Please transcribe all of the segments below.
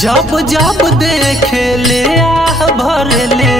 जब जब देखे ले आह भर ले।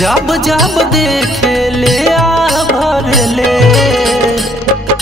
जब जब देखे ले आह भर ले।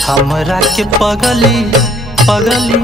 हमरा के पगली पगली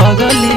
पगली।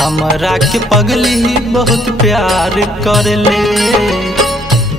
हमरा के पगली ही बहुत प्यार कर ले।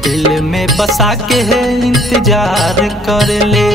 दिल में बसा के है इंतज़ार कर ले।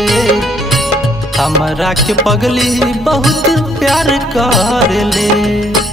हमरा के पगली बहुत प्यार कर ले।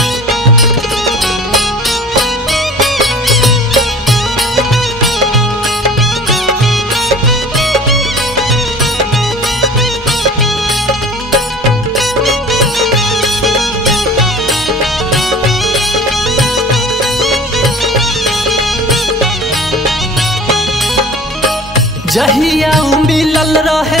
जहिया मिलल रहे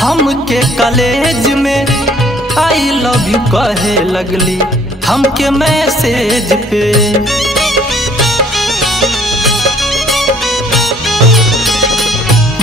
हमके कॉलेज में। आई लव यू कहे लगली हमके मैसेज पे।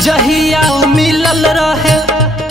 जहिया मिलल रहे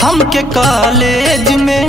हमके कॉलेज में।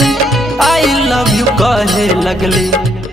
आई लव यू कहे लगली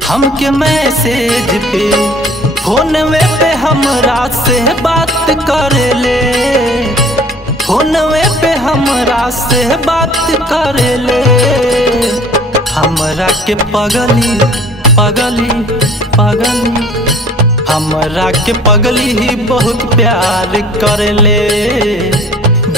हमके मैसेज पे। फ़ोन पे हमरा से बात कर ले फोनवे पे हमरा से बात कर ले हमरा के पगली पगली पगली। हमरा के पगली ही बहुत प्यार कर ले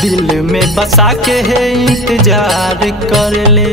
दिल में बसा के है इंतज़ार कर ले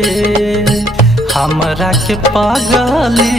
हमरा के पगली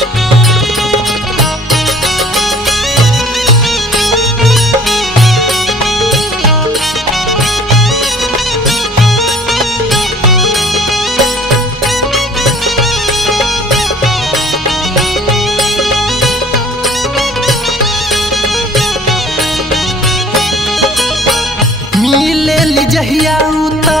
जहिया उता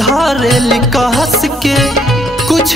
धरे कहस के, कुछ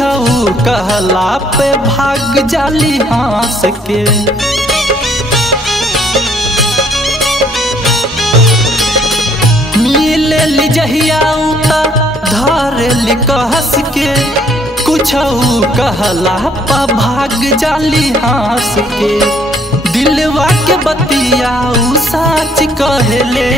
कहला पे भाग जाली हंस के। जहिया उता धरे कहस के, कुछ कहला पे भाग जाली हंस के। दिलवा के बतिया साच कहले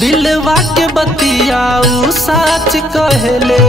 दिलवा के बतियाऊ, सच कहले।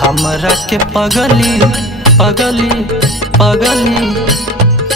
हमरा के पगली पगली पगली।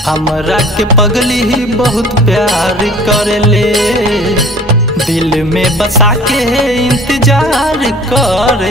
हमरा के पगली ही बहुत प्यार कर ले दिल में बसा के इंतज़ार कर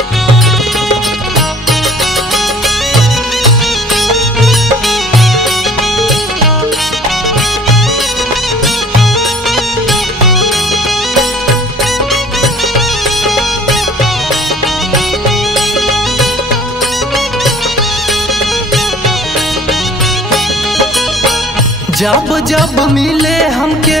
जब जब मिले हमके,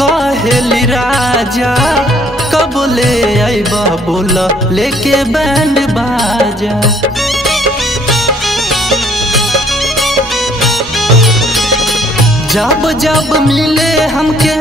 कहेली राजा, कब ले आईबा बोला लेके बैंड बाजा। जब जब मिले हमके,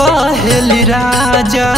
कहेली राजा,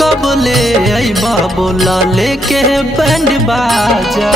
कब ले आईबा बोला लेके बैंड बाजा।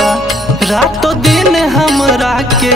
रातों दिन हमरा के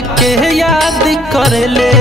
के याद कर ले।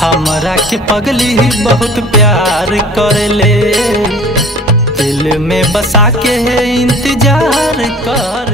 हमरा के पगली ही बहुत प्यार कर ले। दिल में बसा के इंतज़ार कर